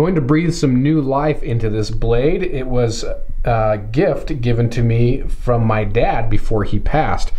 Going to breathe some new life into this blade. It was a gift given to me from my dad before he passed.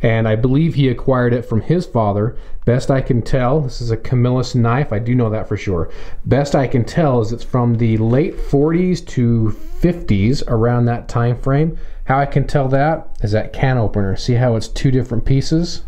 And I believe he acquired it from his father. Best I can tell, this is a Camillus knife. I do know that for sure. Best I can tell is it's from the late 40s to 50s, around that time frame. How I can tell that is that can opener. See how it's two different pieces?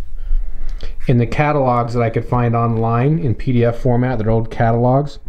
In the catalogs that I could find online in PDF format, they're old catalogs.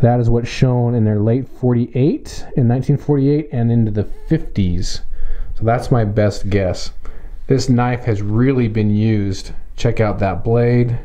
That is what's shown in their late 48, in 1948, and into the 50s. So that's my best guess. This knife has really been used. Check out that blade.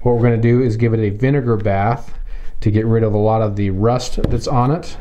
What we're going to do is give it a vinegar bath to get rid of a lot of the rust that's on it.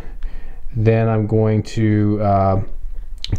Then I'm going to uh,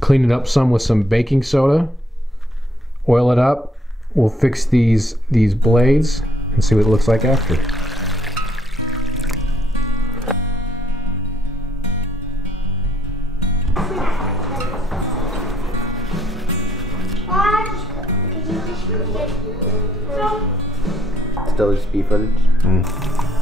clean it up some with some baking soda, oil it up. We'll fix these, these blades and see what it looks like after. Beef footage. Mm.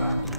I.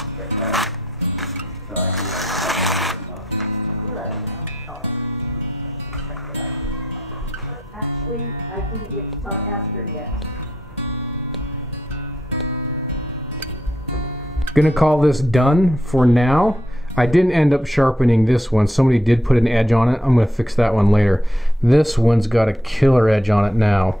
Gonna call this done for now. I didn't end up sharpening this one. Somebody did put an edge on it. I'm gonna fix that one later. This one's got a killer edge on it now.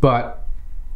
But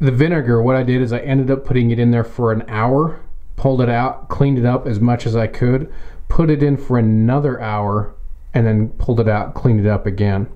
the vinegar, what I did is I ended up putting it in there for an hour, pulled it out, cleaned it up as much as I could, put it in for another hour, and then pulled it out, cleaned it up again.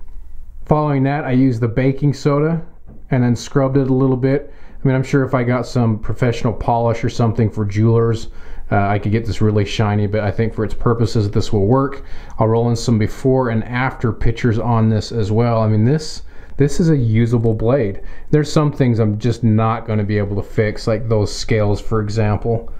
Following that, I used the baking soda and then scrubbed it a little bit. I mean, I'm sure if I got some professional polish or something for jewelers, uh, I could get this really shiny, but I think for its purposes, this will work. I'll roll in some before and after pictures on this as well. I mean, this this is a usable blade. There's some things I'm just not going to be able to fix, like those scales, for example.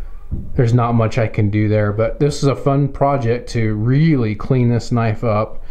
There's not much I can do there, but this is a fun project to really clean this knife up,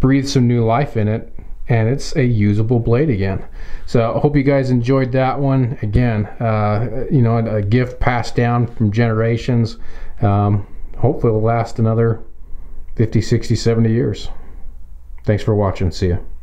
breathe some new life in it, and it's a usable blade again. So I hope you guys enjoyed that one. Again, uh, you know, a, gift passed down from generations. Um, hopefully it'll last another 50, 60, 70 years. Thanks for watching. See you.